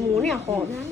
หมูเนี่ยหอมนะ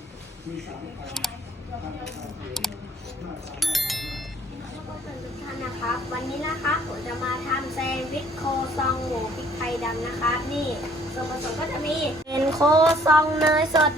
ท่านนะครับวันนี้นะครับผมจะมาทำแซนด์วิชโคซองหมูพริกไทยดำนะครับนี่ส่วนผสมก็จะมีเป็นโคซองเนยสด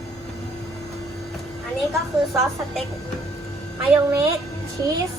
อันนี้ก็คือซอสสเต็กมายองเนสชีส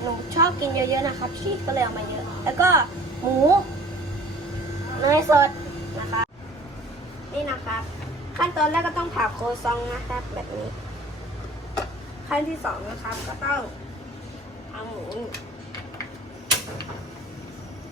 หนูชอบกินเยอะๆนะครับชีสก็เลยเอามาเยอะ แล้วก็หมูเนยสดนะครับนี่นะครับ ขั้นตอนแรกก็ต้องผ่าโคซองนะครับ แบบนี้ ขั้นที่สองนะครับ ก็ต้องเอาหมู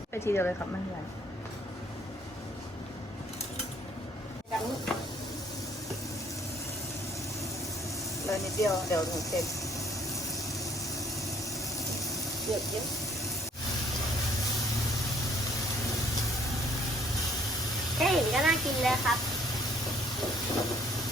ไปทีเดียวเลยครับไม่เป็นไรแบบนี้เลยนิดเดียวเดี๋ยวหนูเก็บเยอะเยอะแค่เห็นก็น่ากินแล้วครับ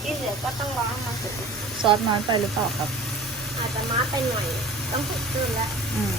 กินเหลือก็ต้องร้องมาถึงซอสน้อยไปหรือเปล่าครับ อาจจะม้าไปหน่อย ต้องฝึกขึ้นแล้วอืม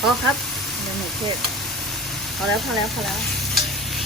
พอครับเดี๋ยวหนูเก็บพอแล้วพอแล้วพอแล้ว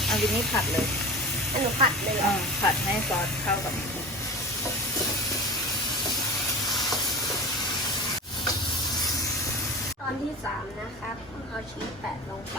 เอาวินนี่ผัดเลยให้หนูผัดเลยอ่าผัดให้ซอสเข้ากับ อนที่สามนะครับ เอาชีสแปะลงไป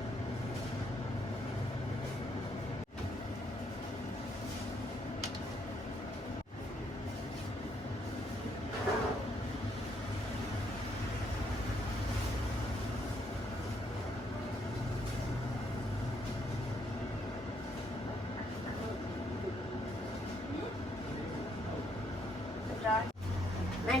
นั่น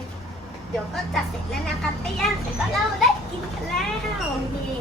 เดี๋ยวก็จะเสร็จแล้วนะครับไปย่างเสร็จก็เราได้กินกันแล้วนี่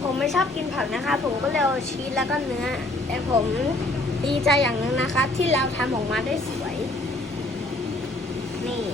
ผมไม่ชอบกินผักนะคะ ผมก็เลยเอาชีสแล้วก็เนื้อ แต่ผมดีใจอย่างหนึงนะครับที่เราทำออกมาได้สวย นี่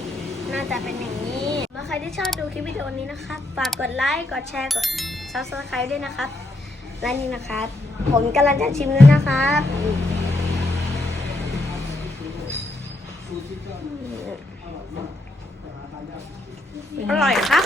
น่าจะเป็นอย่างนี้เมื่อใครที่ชอบดูคลิปวิดีโอนี้นะครับฝากกดไลค์กดแชร์กด subscribe ด้วยนะครับและนี่นะครับผมกำลังจะชิมแล้วนะครับ อร่อยครับ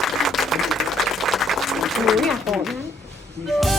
หมูเนี่ยหอมนะ